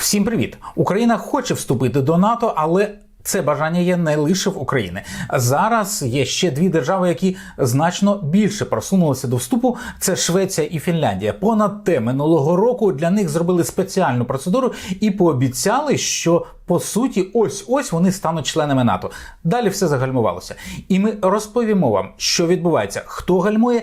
Всім привіт! Україна хоче вступити до НАТО, але це бажання є не лише в Україні. Зараз є ще дві держави, які значно більше просунулися до вступу. Це Швеція і Фінляндія. Понад те минулого року для них зробили спеціальну процедуру і пообіцяли, що по суті, ось ось вони стануть членами НАТО. Далі все загальмувалося. І ми розповімо вам, що відбувається, хто гальмує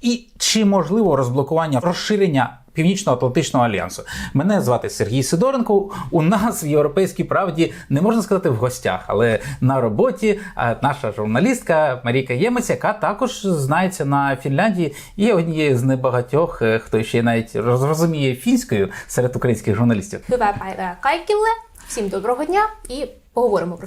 і чи можливо розблокування розширення. Північно-Атлантичного альянсу. Мене звати Сергій Сидоренко. У нас в Європейській правді не можна сказати в гостях, але на роботі наша журналістка Марійка Ємець, яка також знається на Фінляндії, і є однією з небагатьох, е, хто ще навіть розуміє фінською серед українських журналістів. Päivää kaikille. Всім доброго дня і поговоримо про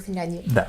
Фінляндію. Да.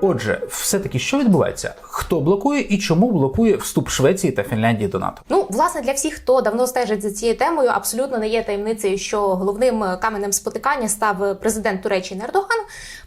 Отже, все-таки що відбувається? Хто блокує і чому блокує вступ Швеції та Фінляндії до НАТО? Ну, власне, для всіх, хто давно стежить за цією темою, абсолютно не є таємницею, що головним каменем спотикання став президент Туреччини Ердоган.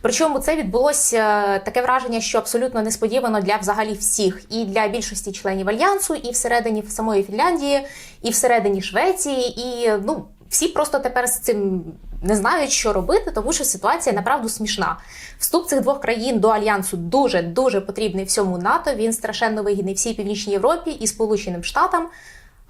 Причому це відбулося е, таке враження, що абсолютно несподівано для взагалі всіх, і для більшості членів альянсу, і всередині самої Фінляндії, і всередині Швеції, і ну. Всі просто тепер з цим не знають, що робити, тому що ситуація направду смішна. Вступ цих двох країн до альянсу дуже дуже потрібний всьому НАТО. Він страшенно вигідний всій північній Європі і Сполученим Штатам.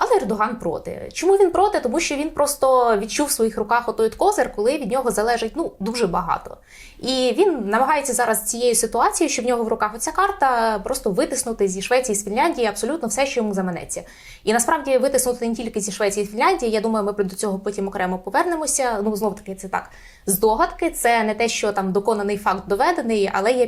Але Ердоган проти. Чому він проти? Тому що він просто відчув в своїх руках отой козир, коли від нього залежить ну дуже багато. І він намагається зараз цією ситуацією, що в нього в руках оця карта, просто витиснути зі Швеції, з Фінляндії абсолютно все, що йому заманеться. І насправді витиснути не тільки зі Швеції і Фінляндії. Я думаю, ми до цього потім окремо повернемося. Ну знов таки, це так здогадки. Це не те, що там доконаний факт доведений, але є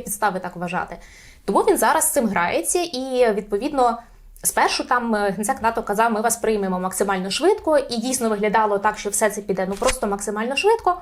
підстави так вважати. Тому він зараз з цим грається і відповідно. Спершу там е, генсек НАТО казав, ми вас приймемо максимально швидко, і дійсно виглядало так, що все це піде ну просто максимально швидко.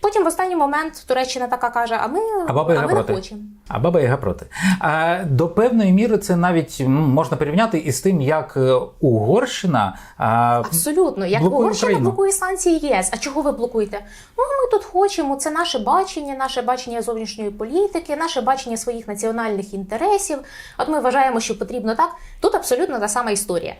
Потім в останній момент Туреччина така каже: А ми, А баба Яга ми не хочемо. А баба Яга проти. А, до певної міри це навіть можна порівняти із тим, як е, Угорщина а, Абсолютно, як блокує Угорщина Україну. блокує санкції ЄС. А чого ви блокуєте? Ну ми тут хочемо. Це наше бачення, наше бачення зовнішньої політики, наше бачення своїх національних інтересів. От ми вважаємо, що потрібно так. Тут абсолютно та сама історія.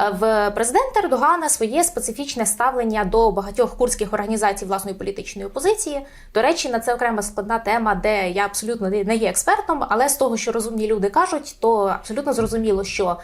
Е, В президента Ердогана своє специфічне ставлення до багатьох курдських організацій власної політичної опозиції. До речі, на це окрема складна тема, де я абсолютно не не є експертом, але з того, що розумні люди кажуть, то абсолютно зрозуміло, що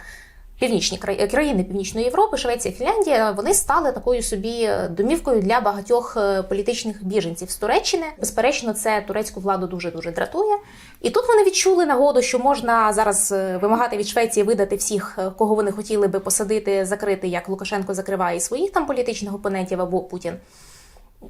північні краї- країни Північної Європи, Швеція, Фінляндія, вони стали такою собі домівкою для багатьох е, політичних біженців з Туреччини. Безперечно, це турецьку владу дуже дуже дратує. І тут вони відчули нагоду, що можна зараз е, вимагати від Швеції видати всіх, е, кого вони хотіли би посадити, закрити, як Лукашенко закриває своїх там політичних опонентів або Путін.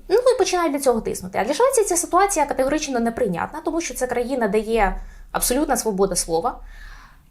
Ну і починають для цього тиснути. А для Швеції ця ситуація категорично неприйнятна, тому що це країна, де є абсолютна свобода слова.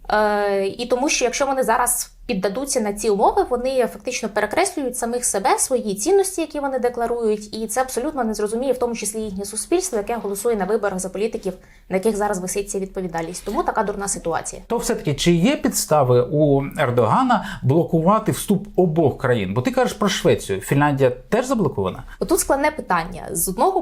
Е, і тому, що якщо вони зараз піддадуться на ці умови, вони фактично перекреслюють самих себе, свої цінності, які вони декларують, і це абсолютно не зрозуміє, в тому числі їхнє суспільство, яке голосує на виборах за політиків, на яких зараз висить ця відповідальність. Тому така дурна ситуація. то все-таки чи є підстави у Ердогана блокувати вступ обох країн? Бо ти кажеш про Швецію. Фінляндія теж заблокована? Тут складне питання. З одного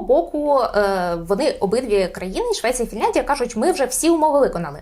боку, е, вони обидві країни, Швеція і Фінляндія, кажуть, ми вже всі умови виконали.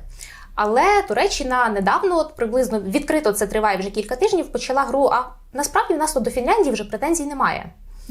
Але Туреччина недавно, от приблизно відкрито це триває вже кілька тижнів, почала гру. А насправді в нас тут до Фінляндії вже претензій немає.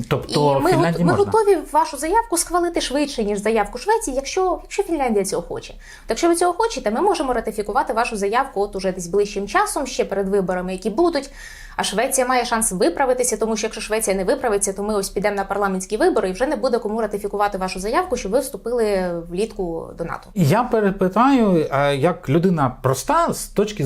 Тобто і ми, Фінляндії ми можна? готові вашу заявку схвалити швидше, ніж заявку Швеції, якщо, якщо Фінляндія цього хоче. Якщо ви цього хочете, ми можемо ратифікувати вашу заявку от уже десь ближчим часом, ще перед виборами, які будуть. А Швеція має шанс виправитися, тому що якщо Швеція не виправиться, то ми ось підемо на парламентські вибори і вже не буде кому ратифікувати вашу заявку, щоб ви вступили влітку до НАТО. Я перепитаю, е, як людина проста з точки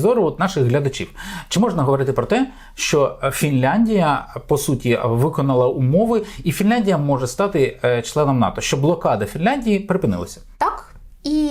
зору от наших глядачів, чи можна говорити про те, що Фінляндія по суті виконала умови, і Фінляндія може стати е, членом НАТО, що блокада Фінляндії припинилася? Так.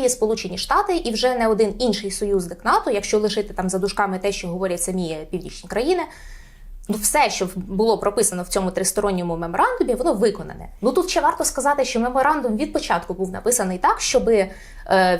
І Сполучені Штати, і вже не один інший союзник НАТО, якщо лишити там за дужками те, що говорять самі північні країни. Ну, все, що було прописано в цьому тристоронньому меморандумі, воно виконане. Ну тут ще варто сказати, що меморандум від початку був написаний так, щоб е,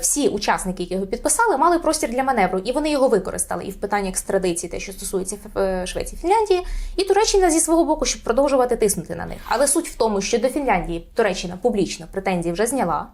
всі учасники, які його підписали, мали простір для маневру, і вони його використали і в питанні екстрадиції, те, що стосується е, Швеції, Фінляндії, і Туреччина зі свого боку, щоб продовжувати тиснути на них. Але суть в тому, що до Фінляндії Туреччина публічно претензії вже зняла.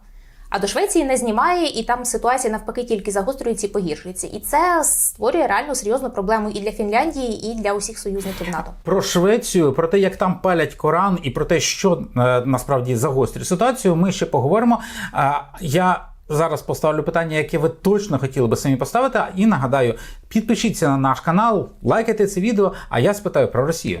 А до Швеції не знімає, і там ситуація навпаки тільки загострюється і погіршується. І це створює реально серйозну проблему і для Фінляндії, і для усіх союзників НАТО. Про Швецію, про те, як там палять Коран, і про те, що е, насправді загострює ситуацію, ми ще поговоримо. Е, я зараз поставлю питання, яке ви точно хотіли би самі поставити. І нагадаю, підпишіться на наш канал, лайкайте це відео. А я спитаю про Росію.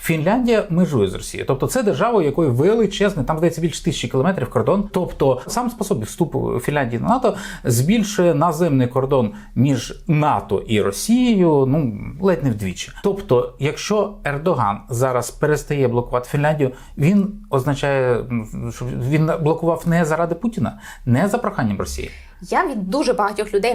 Фінляндія межує з Росією, тобто це держава, у якої величезний, там здається більше тисячі кілометрів кордон. Тобто сам спосіб вступу Фінляндії на НАТО збільшує наземний кордон між НАТО і Росією, ну ледь не вдвічі. Тобто, якщо Ердоган зараз перестає блокувати Фінляндію, він означає, що він блокував не заради Путіна, не за проханням Росії. Я від дуже багатьох людей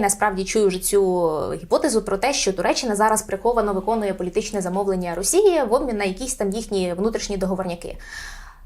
насправді чую вже цю гіпотезу про те, що Туреччина зараз приховано виконує політичне замовлення Росії в обмін на якісь там їхні внутрішні договорняки.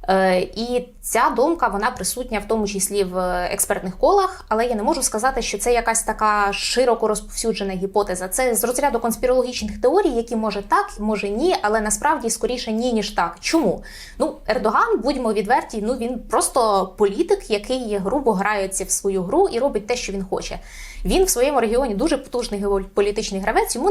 Е, І ця думка вона присутня в тому числі в експертних колах, але я не можу сказати, що це якась така широко розповсюджена гіпотеза. Це з розряду конспірологічних теорій, які може так, може ні, але насправді скоріше ні, ніж так. Чому? Ну, Ердоган, будьмо відверті, ну він просто політик, який грубо грається в свою гру і робить те, що він хоче. Він в своєму регіоні дуже потужний геополітичний гравець. Йому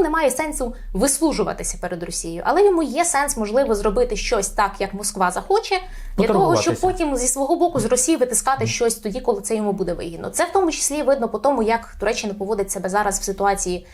немає сенсу вислужуватися перед Росією, але йому є сенс, можливо, зробити щось так, як Москва захоче, для того, щоб потім зі свого боку з Росії витискати щось тоді, коли це йому буде вигідно. Це в тому числі видно по тому, як Туреччина поводить себе зараз в ситуації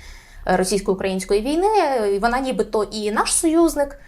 е, російсько-української війни. Е, Вона нібито і наш союзник.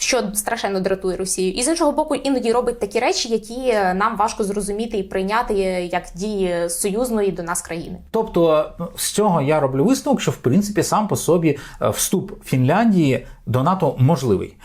Що страшенно дратує Росію, і з іншого боку, іноді робить такі речі, які е, нам важко зрозуміти і прийняти е, як дії союзної до нас країни. Тобто з цього я роблю висновок, що в принципі сам по собі е, вступ Фінляндії до НАТО можливий.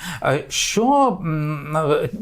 Що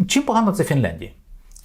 чим погано це Фінляндії?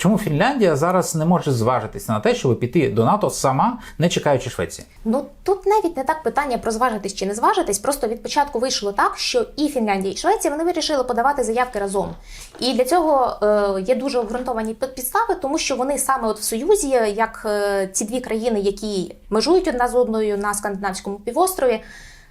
Чому Фінляндія зараз не може зважитися на те, щоб піти до НАТО сама, не чекаючи Швеції? Ну тут навіть не так питання про зважитись чи не зважитись. Просто від початку вийшло так, що і Фінляндія, і Швеція вони вирішили подавати заявки разом. І для цього е, є дуже обґрунтовані підстави, тому що вони саме от в союзі, як е, ці дві країни, які межують одна з одною на скандинавському півострові.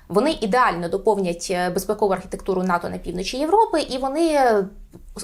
Вони ідеально доповнять е, безпекову архітектуру НАТО на півночі Європи, і вони е,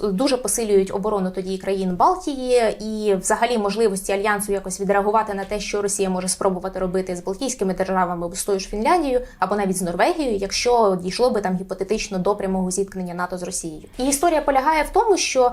дуже посилюють оборону тоді країн Балтії і взагалі можливості альянсу якось відреагувати на те, що Росія може спробувати робити з Балтійськими державами або з тою ж Фінляндією, або навіть з Норвегією, якщо дійшло би там гіпотетично до прямого зіткнення НАТО з Росією. І історія полягає в тому, що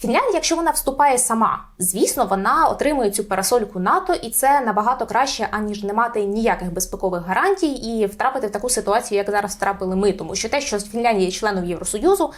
Фінляндія, якщо вона вступає сама, звісно, вона отримує цю парасольку НАТО, і це набагато краще, аніж не мати ніяких безпекових гарантій і втрапити в таку ситуацію, як зараз втрапили ми. Тому що те, що Фінляндія є членом Євросоюзу,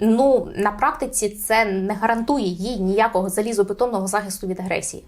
ну на практиці це не гарантує їй ніякого залізобетонного захисту від агресії.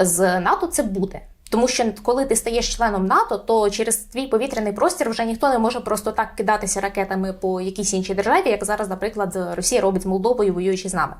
З НАТО це буде. Тому що коли ти стаєш членом НАТО, то через твій повітряний простір вже ніхто не може просто так кидатися ракетами по якійсь іншій державі, як зараз, наприклад, Росія робить з Молдовою, воюючи з нами.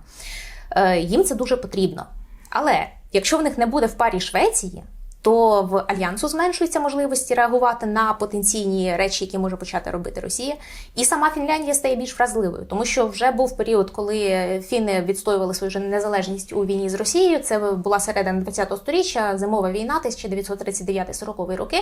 Е, їм це дуже потрібно. Але якщо в них не буде в парі Швеції, то в альянсу зменшуються можливості реагувати на потенційні речі, які може почати робити Росія, і сама Фінляндія стає більш вразливою, тому що вже був період, коли фіни відстоювали свою незалежність у війні з Росією. Це була середина 20-го сторіччя, зимова війна, 1939-40 роки.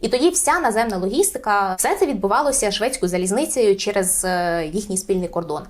І тоді вся наземна логістика, все це відбувалося шведською залізницею через е, їхній спільний кордон.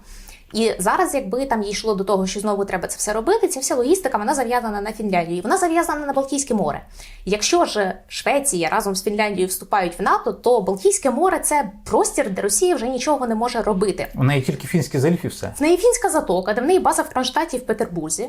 І зараз, якби там йшло до того, що знову треба це все робити, ця вся логістика вона зав'язана на Фінляндію, вона зав'язана на Балтійське море. Якщо ж Швеція разом з Фінляндією вступають в НАТО, то Балтійське море це простір, де Росія вже нічого не може робити. У неї тільки фінський залів і все. В неї фінська затока, де в неї база в Кронштадті в Петербурзі.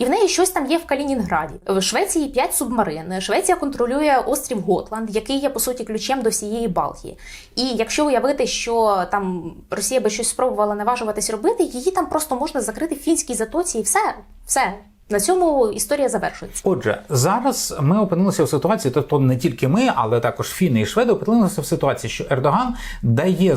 І в неї щось там є в Калінінграді. В Швеції 5 субмарин. Швеція контролює острів Готланд, який є по суті ключем до всієї Балтії. І якщо уявити, що там Росія би щось спробувала наважуватись робити, її там просто можна закрити в фінській затоці, і все, все. На цьому історія завершується. Отже, зараз ми опинилися в ситуації, тобто не тільки ми, але також фіни і шведи опинилися в ситуації, що Ердоган дає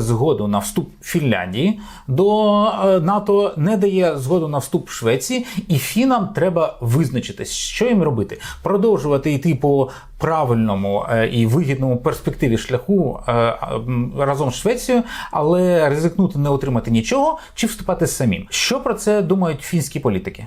згоду на вступ Фінляндії до е, НАТО, не дає згоду на вступ Швеції, і фінам треба визначитись, що їм робити, продовжувати йти по правильному е, і вигідному перспективі шляху е, разом з Швецією, але ризикнути не отримати нічого, чи вступати самим. Що про це думають фінські політики?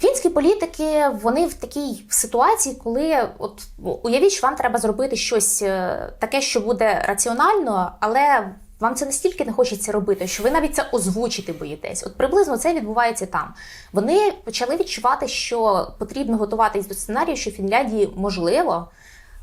Фінські політики вони в такій ситуації, коли от уявіть, що вам треба зробити щось е, таке, що буде раціонально, але вам це настільки не хочеться робити, що ви навіть це озвучити боїтесь. От приблизно це відбувається там. Вони почали відчувати, що потрібно готуватись до сценарію, що Фінляндії можливо.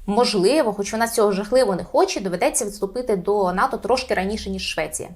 Можливо, хоч вона цього жахливо не хоче, доведеться вступити до НАТО трошки раніше, ніж Швеція.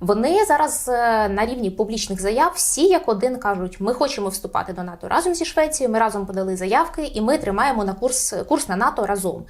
Вони зараз е, на рівні публічних заяв всі як один кажуть: ми хочемо вступати до НАТО разом зі Швецією. Ми разом подали заявки, і ми тримаємо на курс курс на НАТО разом.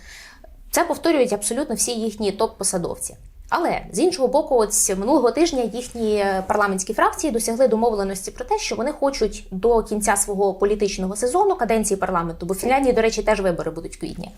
Це повторюють абсолютно всі їхні топ-посадовці. Але з іншого боку, ось минулого тижня їхні е, парламентські фракції досягли домовленості про те, що вони хочуть до кінця свого політичного сезону каденції парламенту, бо в Фінляндії, до речі, теж вибори будуть в квітні.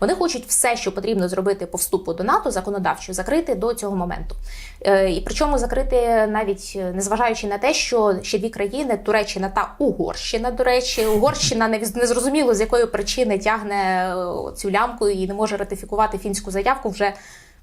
Вони хочуть все, що потрібно зробити по вступу до НАТО, законодавчо закрити до цього моменту. Е, І причому закрити навіть е, незважаючи на те, що ще дві країни Туреччина та Угорщина. До речі, Угорщина не не з якої причини тягне цю лямку і не може ратифікувати фінську заявку вже.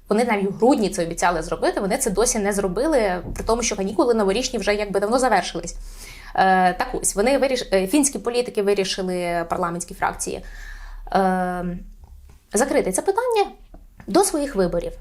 Вони навіть в грудні це обіцяли зробити. Вони це досі не зробили, при тому, що канікули новорічні вже якби давно завершились. Е, так ось вони виріш... е, фінські політики вирішили парламентські фракції е, закрити це питання до своїх виборів.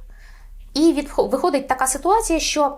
І від... виходить така ситуація, що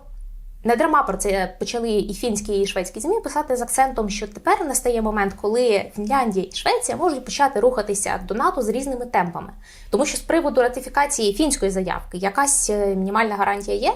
не дарма про це почали і фінські, і шведські ЗМІ писати з акцентом, що тепер настає момент, коли Фінляндія і Швеція можуть почати рухатися до НАТО з різними темпами. Тому що з приводу ратифікації фінської заявки якась е, мінімальна гарантія є.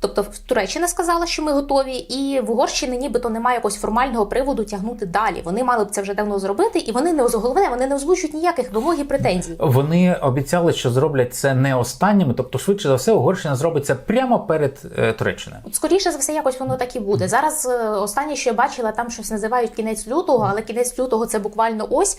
Тобто Туреччина сказала, що ми готові, і в Угорщині нібито немає якогось формального приводу тягнути далі. Вони мали б це вже давно зробити, і вони не головне, вони не озвучують ніяких вимог і претензій. Вони обіцяли, що зроблять це не останніми, тобто, швидше за все, Угорщина зробить це прямо перед е, Туреччиною. От скоріше за все, якось воно так і буде. Зараз е, останнє, що я бачила, там щось називають кінець лютого, але кінець лютого це буквально ось.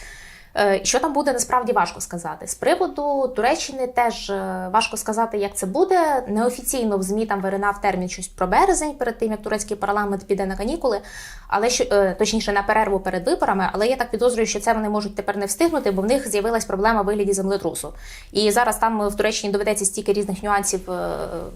Е, Що там буде, насправді важко сказати. З приводу Туреччини теж е, важко сказати, як це буде. Неофіційно в ЗМІ там виринав термін щось про березень перед тим, як турецький парламент піде на канікули, але що е, точніше на перерву перед виборами. Але я так підозрюю, що це вони можуть тепер не встигнути, бо в них з'явилась проблема вигляді землетрусу. І зараз там в Туреччині доведеться стільки різних нюансів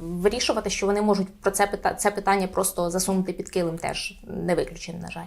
вирішувати, що вони можуть про це це питання просто засунути під килим, теж не виключено, на жаль.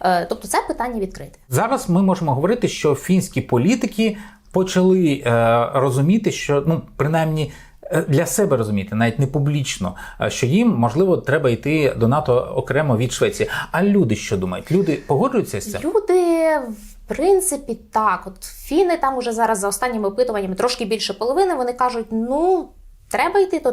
Е, Тобто це питання відкрите. Зараз ми можемо говорити, що фінські політики почали е, розуміти, що ну принаймні. е, Для себе розуміти, навіть не публічно, що їм можливо треба йти до НАТО окремо від Швеції. А люди що думають? Люди погоджуються з цим? Люди, в принципі, так. От фіни там уже зараз за останніми опитуваннями трошки більше половини. Вони кажуть, ну. Треба йти, то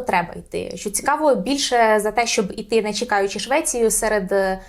треба йти. Що цікаво, більше за те, щоб іти, не чекаючи Швецію, серед е,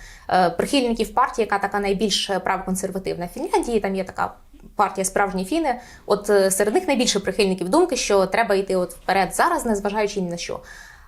прихильників партії, яка така найбільш правоконсервативна в Фінляндії. Там є така партія справжні фіни. От е, серед них найбільше прихильників думки, що треба йти от вперед зараз, незважаючи ні на що.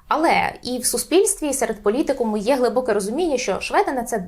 Але і в суспільстві, і серед політикуму є глибоке розуміння, що шведи на це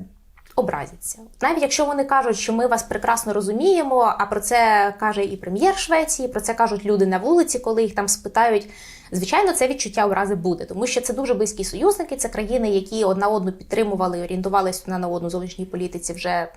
образяться. Навіть якщо вони кажуть, що ми вас прекрасно розуміємо, а про це каже і прем'єр Швеції, про це кажуть люди на вулиці, коли їх там спитають. Звичайно, це відчуття образи буде, тому що це дуже близькі союзники, це країни, які одна одну підтримували і орієнтувалися одна на одну зовнішній політиці вже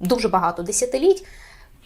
дуже багато десятиліть.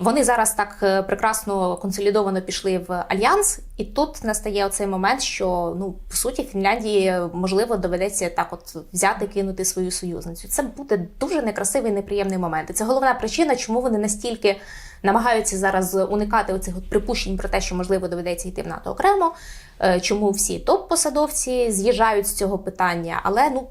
Вони зараз так е, прекрасно консолідовано пішли в альянс, і тут настає оцей момент, що ну по суті Фінляндії е, можливо доведеться так, от взяти кинути свою союзницю. Це буде дуже некрасивий, неприємний момент. І це головна причина, чому вони настільки намагаються зараз уникати оцих припущень про те, що можливо доведеться йти в НАТО окремо. Е, Чому всі топ-посадовці з'їжджають з цього питання, але ну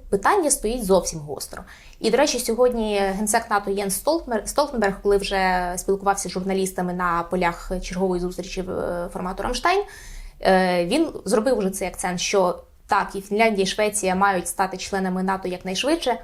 питання стоїть зовсім гостро. І до речі, сьогодні генсек НАТО Єн Столтенберг, коли вже спілкувався з журналістами на полях чергової зустрічі е, формату Рамштайн, е, він зробив уже цей акцент, що так, і Фінляндія, і Швеція мають стати членами НАТО якнайшвидше,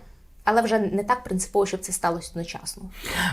але вже не так принципово, щоб це сталося одночасно.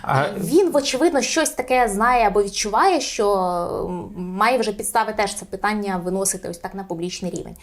А, Він, вочевидно, щось таке знає або відчуває, що має вже підстави теж це питання виносити ось так на публічний рівень.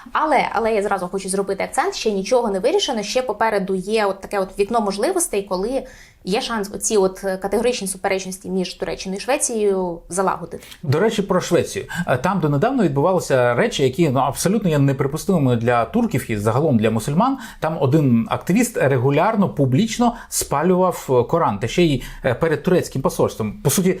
Але, але я зразу хочу зробити акцент: ще нічого не вирішено. Ще попереду є от таке от вікно можливостей, коли є шанс оці от категоричні суперечності між Туреччиною і Швецією залагодити. До речі, про Швецію. Е, Там донедавна відбувалися речі, які ну абсолютно є неприпустимими для турків і загалом для мусульман. Там один активіст регулярно публічно спалював е, Коран, та ще й е, перед турецьким посольством, по суті,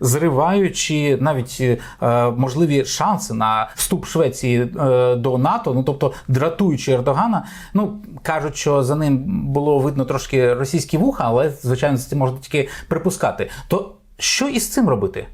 зриваючи навіть е, можливі шанси на вступ Швеції е, до НАТО. Ну тобто дратуючи Ердогана. Ну кажуть, що за ним було видно трошки російські вуха, але звичайно це можна тільки припускати. То що із цим робити?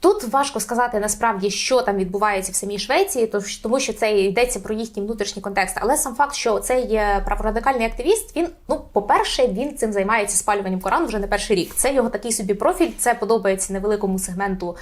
Тут важко сказати насправді, що там відбувається в самій Швеції, то- тому що це йдеться про їхній внутрішній контекст. Але сам факт, що цей праворадикальний активіст, він ну, по-перше, він цим займається спалюванням Корану вже не перший рік. Це його такий собі профіль. Це подобається невеликому сегменту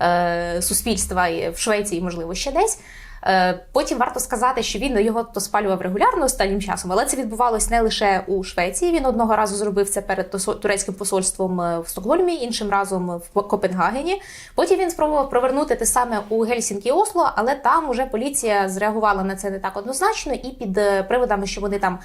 е, суспільства в Швеції, можливо, ще десь. Е, Потім варто сказати, що він його то спалював регулярно останнім часом, але це відбувалось не лише у Швеції. Він одного разу зробив це перед турецьким посольством е, в Стокгольмі, іншим разом в Копенгагені. Потім він спробував провернути те саме у Гельсінкі Осло, але там уже поліція зреагувала на це не так однозначно, і під е, приводами, що вони там.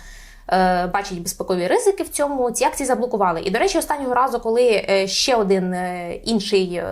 Е, Бачать безпекові ризики в цьому, ці акції заблокували. І до речі, останнього разу, коли е, ще один е, інший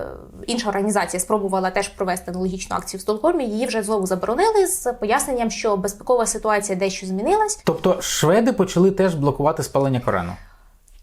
інша організація спробувала теж провести аналогічну акцію в Стокгольмі, її вже знову заборонили з поясненням, що безпекова ситуація дещо змінилась. Тобто шведи почали теж блокувати спалення Корану.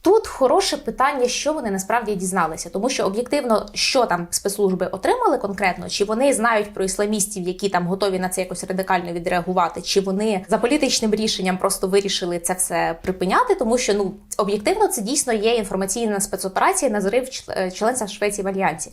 Тут хороше питання, що вони насправді дізналися, тому що об'єктивно, що там спецслужби отримали конкретно, чи вони знають про ісламістів, які там готові на це якось радикально відреагувати, чи вони за політичним рішенням просто вирішили це все припиняти, тому що ну об'єктивно це дійсно є інформаційна спецоперація на зрив е, членства Швеції в альянсі.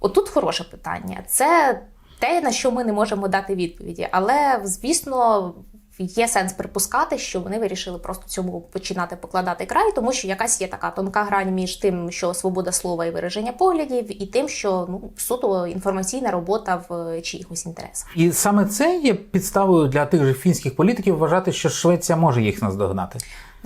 Отут хороше питання. Це те, на що ми не можемо дати відповіді, але звісно. Є сенс припускати, що вони вирішили просто цьому починати покладати край, тому що якась є така тонка грань між тим, що свобода слова і вираження поглядів, і тим, що ну суто інформаційна робота в чиїхось інтересах. І саме це є підставою для тих же фінських політиків вважати, що Швеція може їх наздогнати.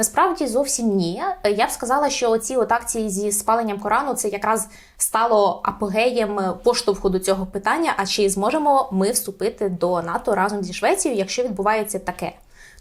Насправді зовсім ні. Я б сказала, що ці от акції зі спаленням Корану це якраз стало апогеєм поштовху до цього питання. А чи зможемо ми вступити до НАТО разом зі Швецією, якщо відбувається таке?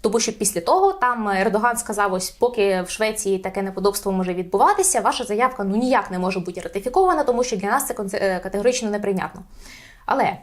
Тому що після того там Ердоган сказав: ось поки в Швеції таке неподобство може відбуватися, ваша заявка ну ніяк не може бути ратифікована, тому що для нас це е, категорично неприйнятно. Але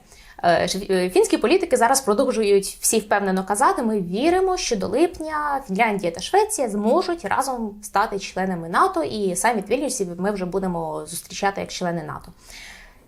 фінські політики зараз продовжують всі впевнено казати: ми віримо, що до липня Фінляндія та Швеція зможуть разом стати членами НАТО, і саміт Вільнюсів ми вже будемо зустрічати як члени НАТО.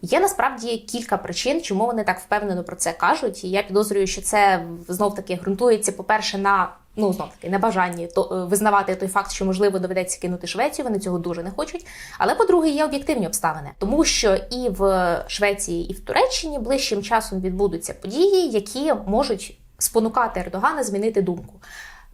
Є насправді кілька причин, чому вони так впевнено про це кажуть. І я підозрюю, що це знов таки ґрунтується, по-перше, на ну знов таки небажанні то е, визнавати той факт, що можливо доведеться кинути Швецію. Вони цього дуже не хочуть. Але по-друге, є об'єктивні обставини, тому що і в Швеції, і в Туреччині ближчим часом відбудуться події, які можуть спонукати Ердогана змінити думку.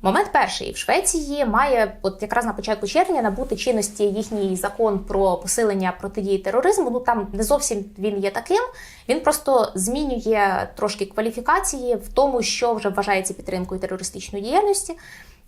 Момент перший в Швеції має, от якраз на початку червня, набути чинності їхній закон про посилення протидії тероризму. Ну там не зовсім він є таким. Він просто змінює трошки кваліфікації в тому, що вже вважається підтримкою терористичної діяльності.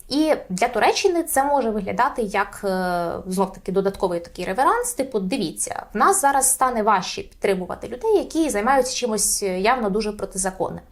І для Туреччини це може виглядати як знов таки додатковий такий реверанс. Типу, дивіться, в нас зараз стане важче підтримувати людей, які займаються чимось явно дуже протизаконним.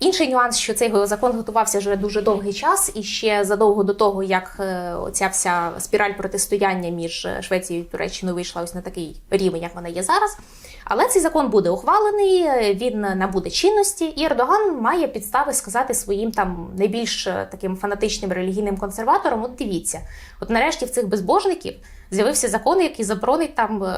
Інший нюанс, що цей закон готувався вже дуже довгий час, і ще задовго до того, як е, оця вся спіраль протистояння між Швецією і Туреччиною вийшла ось на такий рівень, як вона є зараз. Але цей закон буде ухвалений, е, він набуде чинності, і Ердоган має підстави сказати своїм там найбільш е, таким фанатичним релігійним консерваторам: от дивіться, от нарешті в цих безбожників з'явився закон, який заборонить там е,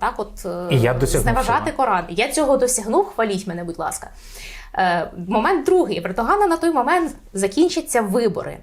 так, от е, І я зневажати цього. Коран. Я цього досягнув. Хваліть мене, будь ласка. Е, Момент другий. Ердогана на той момент закінчаться вибори.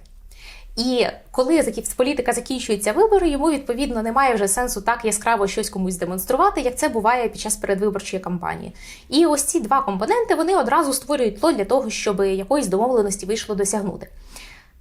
І коли політика закінчується вибори, йому відповідно немає вже сенсу так яскраво щось комусь демонструвати, як це буває під час передвиборчої кампанії. І ось ці два компоненти вони одразу створюють тло для того, щоб якоїсь домовленості вийшло досягнути.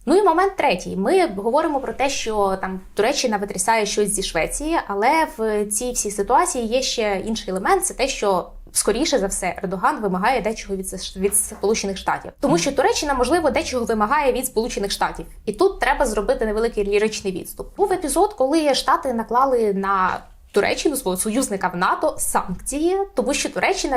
Ну і момент третій. Ми говоримо про те, що там Туреччина витрясає щось зі Швеції, але в цій всій ситуації є ще інший елемент: це те, що скоріше за все Ердоган вимагає дечого від, С- від Сполучених Штатів, тому що Туреччина можливо дечого вимагає від Сполучених Штатів, і тут треба зробити невеликий ліричний відступ. Був епізод, коли Штати наклали на. Туреччину свого союзника в НАТО санкції, тому що Туреччина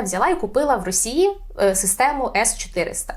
взяла і купила в Росії е, систему С-400.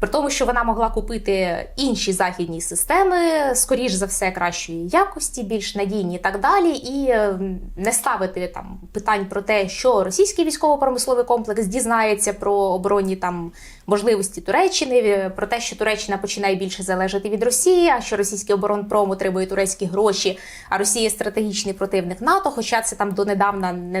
При тому, що вона могла купити інші західні системи, скоріш за все, кращої якості, більш надійні і так далі, і е, не ставити там питань про те, що російський військово-промисловий комплекс дізнається про оборонні там можливості Туреччини, е, про те, що Туреччина починає більше залежати від Росії, а що російський оборонпром отримує турецькі гроші, а Росія стратегічний противник НАТО, хоча це там донедавна не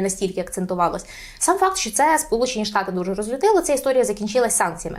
настільки акцентувалось. Сам факт, що це Сполучені Штати дуже розлютило, ця історія закінчилась санкціями.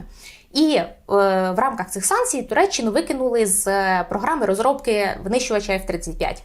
І е, в рамках цих санкцій Туреччину викинули з е, програми розробки винищувача F-35.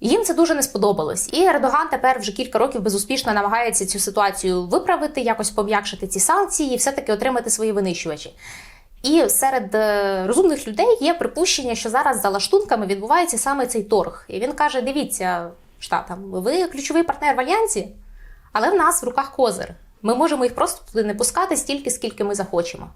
Їм це дуже не сподобалось. І Ердоган тепер вже кілька років безуспішно намагається цю ситуацію виправити, якось пом'якшити ці санкції і все-таки отримати свої винищувачі. І серед е, розумних людей є припущення, що зараз за лаштунками відбувається саме цей торг. І він каже: дивіться, штатам, ви ключовий партнер в альянсі, але в нас в руках козир. Ми можемо їх просто туди не пускати стільки, скільки ми захочемо.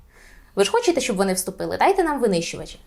Ви ж хочете, щоб вони вступили? Дайте нам винищувачі.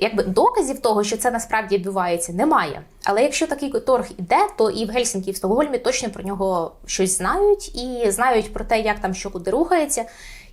Якби доказів того, що це насправді відбувається, немає. Але якщо такий торг іде, то і в Гельсінкі, і в Стокгольмі точно про нього щось знають і знають про те, як там що куди рухається.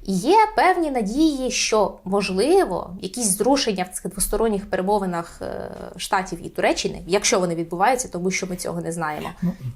Є певні надії, що можливо якісь зрушення в цих двосторонніх перемовинах е, штатів і Туреччини, якщо вони відбуваються, тому що ми цього не знаємо,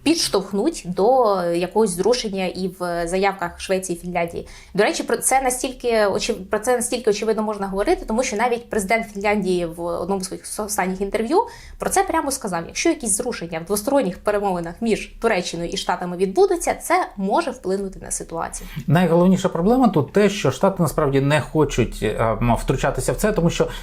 підштовхнуть до якогось зрушення і в заявках Швеції і Фінляндії. До речі, про це настільки очів... про це настільки очевидно можна говорити, тому що навіть президент Фінляндії в одному з своїх останніх інтерв'ю про це прямо сказав: якщо якісь зрушення в двосторонніх перемовинах між Туреччиною і Штатами відбудуться, це може вплинути на ситуацію. Найголовніша проблема тут те, що штати насправді не хочуть е, втручатися в це, тому що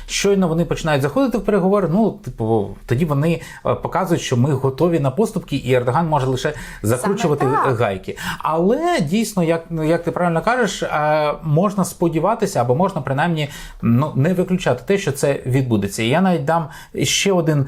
щойно вони починають заходити в переговори. Ну, типу, тоді вони е, показують, що ми готові на поступки, і Ердоган може лише закручувати гайки. Але дійсно, як, як ти правильно кажеш, е, можна сподіватися або можна принаймні ну, не виключати те, що це відбудеться. І я навіть дам ще один.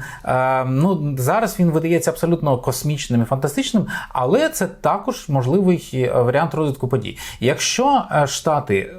Ну зараз він видається абсолютно космічним і фантастичним, але це також можливий варіант розвитку подій. Якщо е, штати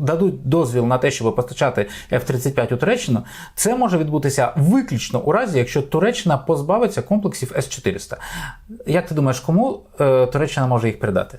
дадуть дозвіл на те, щоб постачати F-35 у Туреччину, це може відбутися виключно у разі, якщо Туреччина позбавиться комплексів С-400. Як ти думаєш, кому е, Туреччина може їх передати?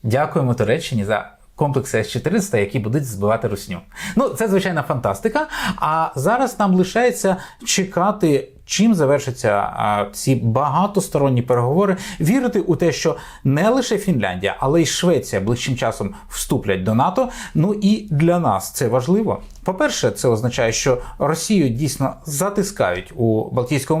Дякуємо Туреччині за комплекси С-400, які будуть збивати русню. Ну, це звичайна фантастика. А зараз нам лишається чекати. Чим завершаться а, ці багатосторонні переговори, вірити у те, що не лише Фінляндія, але й Швеція ближчим часом вступлять до НАТО. Ну і для нас це важливо. По-перше, це означає, що Росію дійсно затискають у Балтійському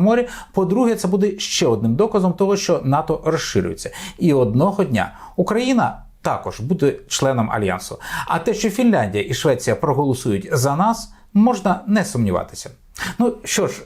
морі. По-друге, це буде ще одним доказом того, що НАТО розширюється. І одного дня Україна також бути членом альянсу. А те, що Фінляндія і Швеція проголосують за нас, можна не сумніватися. Ну що ж.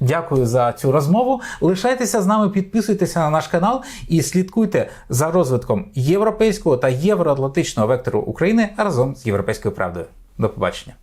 Дякую за цю розмову. Лишайтеся з нами, підписуйтеся на наш канал і слідкуйте за розвитком європейського та євроатлантичного вектору України разом з європейською правдою. До побачення.